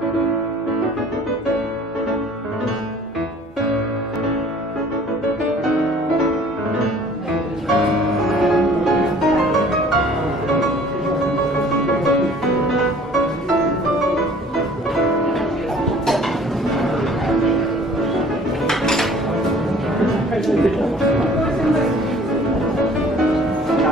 那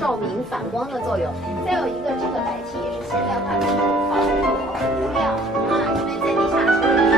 照明反光的作用？再有一个，这个白漆也是现代化的防腐和糊料啊，因为在地下除了泥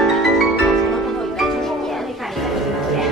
除了木头以外就是盐，你看一看就是盐。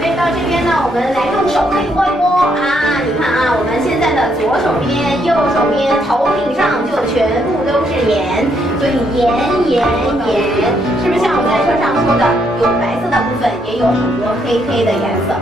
所以到这边呢，我们来用手可以摸一摸啊，你看啊，我们现在的左手边、右手边、头顶上就全部都是盐，所以盐盐盐，是不是像我们在车上说的，有白色的部分，也有很多黑黑的颜色，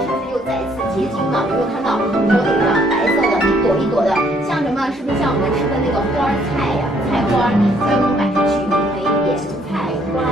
是不是又再次结晶了？有没有看到头顶上白色的一朵一朵的，像什么？是不是像我们吃的那个花菜呀、菜花？所以我们把它取名为盐菜花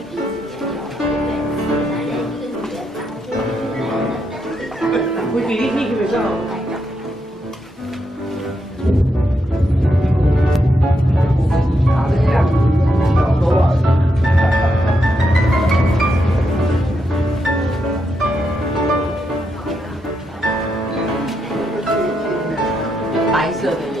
白色的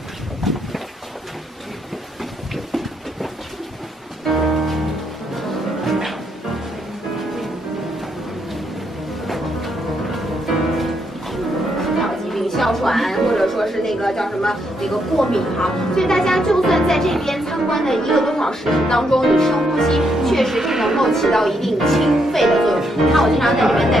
过敏哈。所以大家就算在这边参观的一个多小时当中你深呼吸确实是能够起到一定清肺的作用。你看我经常在这边带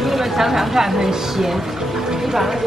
你有没有尝尝看很咸。你把那个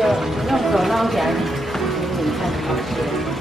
用手捞起来你看好咸。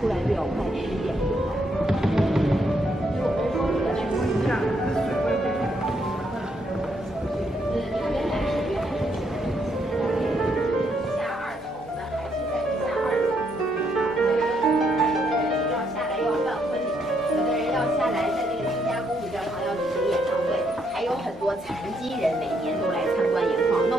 出来就要快十点。